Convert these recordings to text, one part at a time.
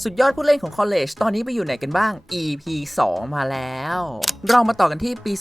สุดยอดผู้เล่นของคอลเลจตอนนี้ไปอยู่ไหนกันบ้าง EP 2 มาแล้ว เรามาต่อกันที่ปี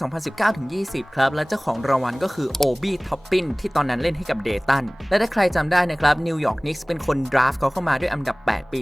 2019-20 ครับ และเจ้าของรางวัลก็คือ Obi Toppin ที่ตอนนั้นเล่นให้กับเดตัน และถ้าใครจำได้นะครับนิวยอร์กนิกส์เป็นคนดราฟเขาเข้ามาด้วยอันดับ 8 ปี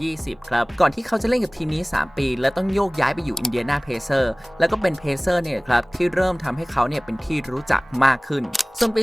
2020 ครับ ก่อนที่เขาจะเล่นกับทีมนี้ 3 ปี และต้องโยกย้ายไปอยู่อินเดียนาเพเซอร์แล้วก็เป็นเพเซอร์เนี่ยครับที่เริ่มทำให้เขาเนี่ยเป็นที่รู้จักมากขึ้น ส่วนปี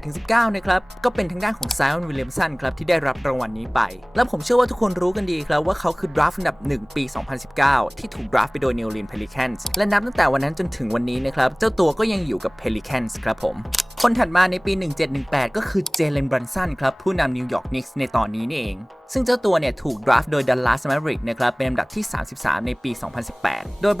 2018-19นะครับก็เป็นทางด้านของไซออนวิลเลียมสันครับที่ได้รับรางวัลนี้ไป และผมเชื่อว่าทุกคนรู้กันดีครับว่าเขาคือดราฟต์อันดับ 1 ปี 2019 ที่ถูกดราฟต์ไปโดยนิวลินเพลิแคนส์และนับตั้งแต่วันนั้นจนถึงวันนี้นะครับ เจ้าตัวก็ยังอยู่กับเพลิแคนส์ครับผม คนถัดมาในปี 1718 ก็คือเจเลนบรันสันครับผู้นำนิวยอร์กนิกส์ในตอนนี้นี่เองซึ่งเจ้าตัวเนี่ยถูกดราฟต์โดยดัลลัสแมริกนะครับเป็นลำดับที่ 33 ในปี 2018 โดยบ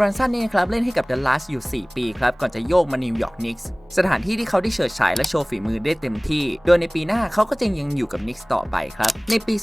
รันสันนี่นะครับเล่นให้กับดัลลัสอยู่ 4 ปีครับก่อนจะโยกมานิวยอร์กนิกส์สถานที่ที่เขาได้เฉิดฉายและโชว์ฝีมือได้เต็มที่ โดยในปีหน้าเขาก็จะยังอยู่กับนิกส์ต่อไปครับ ในปี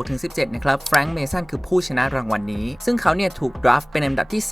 2016-17 นะครับแฟรงค์เมสันคือผู้ชนะรางวัลนี้ ซึ่งเขาเนี่ยถูกดราฟต์เป็นลำดับที่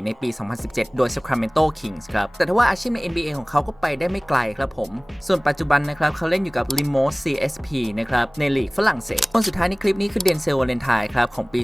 34 ในปี 2017 โดย Sacramento Kings ครับแต่ถ้าว่าอาชีพใน NBA ของเขาก็ไปได้ไม่ไกลครับผม ส่วนปัจจุบันนะครับเขาเล่นอยู่กับ Limos CSP นะครับในลีกฝรั่งเศสคนสุดท้ายในคลิิปนี้คือเดนเซลวาเลนไทน์ครับของปี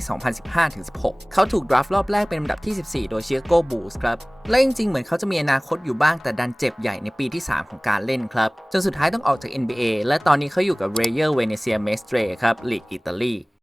2015-16 เขาถูกดราฟต์รอบแรกเป็นลำดับที่ 14 โดยเชียโกบูสครับและจริงๆ เหมือนเขาจะมีอนาคตอยู่บ้างแต่ดันเจ็บใหญ่ในปีที่ 3 ของการเล่นครับ จนสุดท้ายต้องออกจาก NBA และตอนนี้เขาอยู่กับเรเยอร์เวเนเซียเมสเตรครับลีกอิตาลี